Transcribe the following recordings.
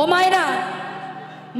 ও মায়েরা,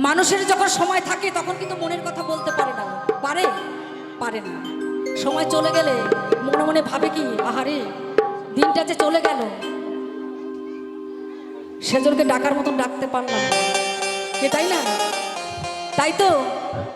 মানুষের যখন সময় থাকে, তখন কিন্তু মনের কথা বলতে পারে না। পারে? পারে না। সময় চলে গেলে মনে মনে ভাবে কি, আহারে, দিনটা যে চলে গেল। সেজনকে ডাকার মতন ডাকতে পারলাম কে তাই না? তাই তো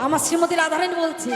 আমার শ্রীমতী রাধারানী বলছে,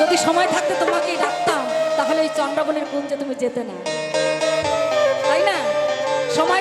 যদি সময় থাকতে তোমাকে ডাকতাম, তাহলে ওই চন্দ্রবনের কুঞ্জে তুমি যেতে না।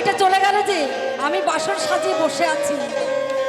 সময়টা চলে গেল যে, আমি বাসন সাজিয়ে বসে আছি।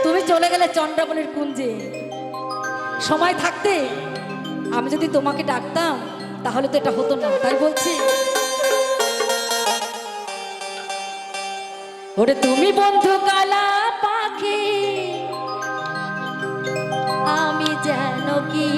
তুমি চলে গেলে চন্দ্রাবনের কুঞ্জে। সময় থাকতে আমি যদি তোমাকে ডাকতাম, তাহলে তো এটা হতো না, তাই বলছি। ওরে তুমি বন্ধু কালা পাখি, আমি যেন কি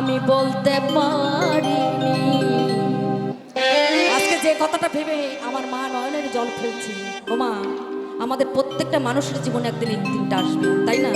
আমি বলতে পারিনি। আজকে যে কথাটা ভেবে আমার মা নয়নের জল ফেলছে। ও মা, আমাদের প্রত্যেকটা মানুষের জীবনে একদিন এই দিনটা আসবে, তাই না?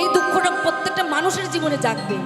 এই দুঃখটা প্রত্যেকটা মানুষের জীবনে জাগবে,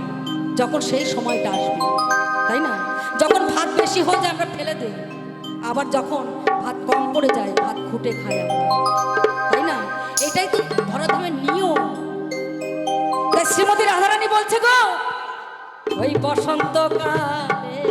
যখন সেই সময়টা আসবে, তাই না? যখন ভাত বেশি হয়ে যায়, আমরা ফেলে দিই। আবার যখন ভাত কম পড়ে যায়, ভাত খুঁটে খাই আমরা, তাই না? এটাই তো ধরাধামের নিয়ম। তাই শ্রীমতী রাধারানী বলছে গো ওই বসন্তকালে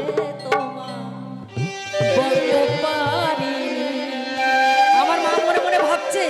আমার মা মনে মনে ভাবছে,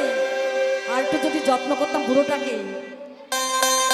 আর একটু যদি যত্ন করতাম বুড়োটাকে,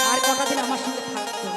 আর কটা দিন আমার সঙ্গে থাকতো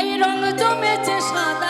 এই রং জমেছে সাদা।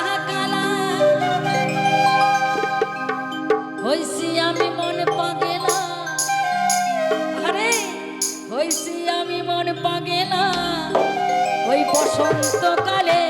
বসন্তকালে।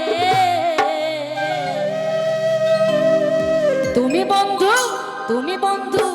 তুমি বন্ধু তুমি বন্ধু।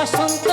বসন্তকালে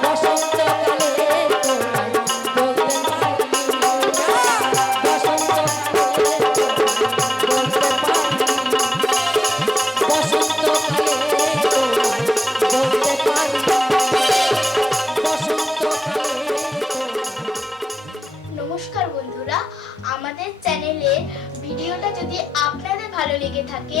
ভালো লেগে থাকে,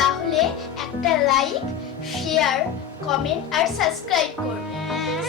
তাহলে একটা লাইক শেয়ার কমেন্ট আর সাবস্ক্রাইব করুন।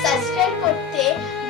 সাবস্ক্রাইব করতে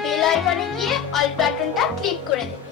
বেল আইকনে গিয়ে অল বাটনটা ক্লিক করে দেবেন